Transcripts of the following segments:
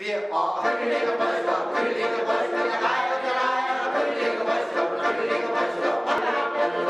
fire og kyllinge bryster, kyllinge bryster, jeg rejer, jeg rejer, kyllinge bryster, kyllinge bryster,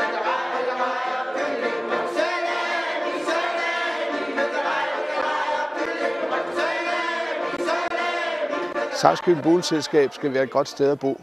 jeg rejer, jeg rejer, kyllinge bryster, salami, salami, jeg rejer, jeg rejer, kyllinge bryster, salami, salami. Sakskøben Boligselskab skal være et godt sted at bo.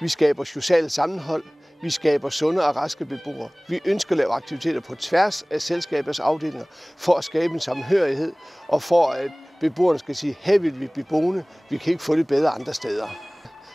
Vi skaber socialt sammenhold. Vi skaber sunde og raske beboere. Vi ønsker at lave aktiviteter på tværs af selskabets afdelinger for at skabe en samhørighed og for at beboerne skal sige, her vil vi blive boende. Vi kan ikke få det bedre andre steder.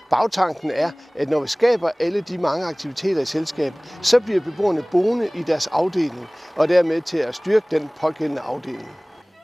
Bagtanken er, at når vi skaber alle de mange aktiviteter i selskabet, så bliver beboerne boende i deres afdeling og dermed til at styrke den pågældende afdeling.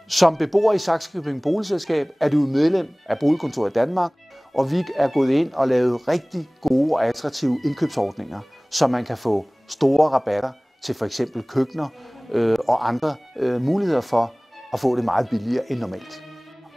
Som beboer i Saxkøbing Boligselskab er du medlem af Boligkontoret Danmark, og vi er gået ind og lavet rigtig gode og attraktive indkøbsordninger, så man kan få store rabatter til for eksempel køkkener øh, og andre øh, muligheder for at få det meget billigere end normalt.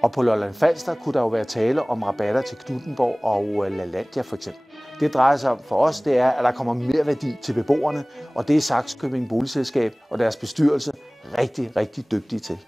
Og på Lolland Falster kunne der jo være tale om rabatter til Knuttenborg og øh, LaLandia for eksempel. Det drejer sig om for os, det er, at der kommer mere værdi til beboerne, og det er Saxkøbing Boligselskab og deres bestyrelse rigtig, rigtig dygtige til.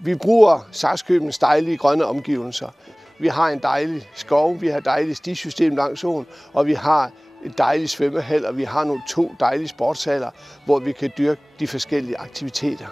Vi bruger Saxkøbings dejlige grønne omgivelser. Vi har en dejlig skov, vi har et dejligt stisystem langs åen, og vi har et dejligt svømmehal, og vi har nogle to dejlige sportshaller, hvor vi kan dyrke de forskellige aktiviteter.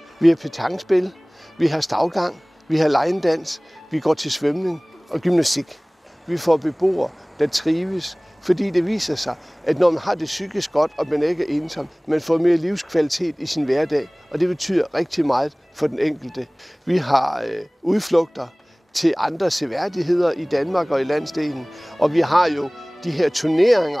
Vi har petangspil, vi har stavgang, vi har lejendans, vi går til svømning og gymnastik. Vi får beboere, der trives, fordi det viser sig, at når man har det psykisk godt, og man ikke er ensom, man får mere livskvalitet i sin hverdag, og det betyder rigtig meget for den enkelte. Vi har øh, udflugter til andre seværdigheder i Danmark og i landsdelen, og vi har jo de her turneringer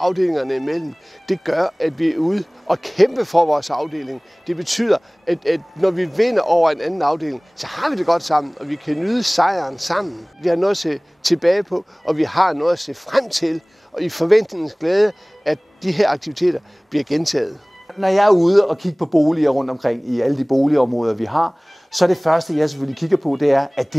afdelingerne imellem, det gør, at vi er ude og kæmpe for vores afdeling. Det betyder, at, at når vi vinder over en anden afdeling, så har vi det godt sammen, og vi kan nyde sejren sammen. Vi har noget at se tilbage på, og vi har noget at se frem til, og i forventningens glæde, at de her aktiviteter bliver gentaget. Når jeg er ude og kigger på boliger rundt omkring i alle de boligområder, vi har, så er det første, jeg selvfølgelig kigger på, det er, at det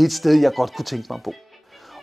er et sted, jeg godt kunne tænke mig at bo.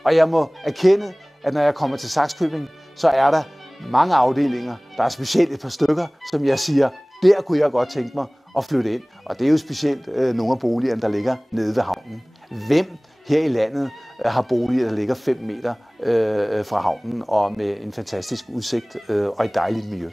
Og jeg må erkende, at når jeg kommer til Saxkøbing, så er der mange afdelinger. Der er specielt et par stykker, som jeg siger, der kunne jeg godt tænke mig at flytte ind. Og det er jo specielt øh, nogle af boligerne, der ligger nede ved havnen. Hvem her i landet øh, har boliger, der ligger 5 meter øh, øh, fra havnen og med en fantastisk udsigt øh, og et dejligt miljø?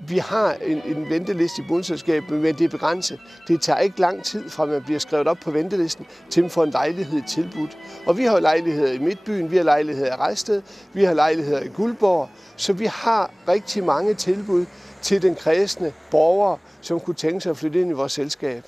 Vi har en, en venteliste i boligselskabet, men det er begrænset. Det tager ikke lang tid fra man bliver skrevet op på ventelisten, til man får en lejlighed tilbudt. Og vi har lejligheder i Midtbyen, vi har lejligheder i Rejsted, vi har lejligheder i Guldborg. Så vi har rigtig mange tilbud til den kredsende borger, som kunne tænke sig at flytte ind i vores selskab.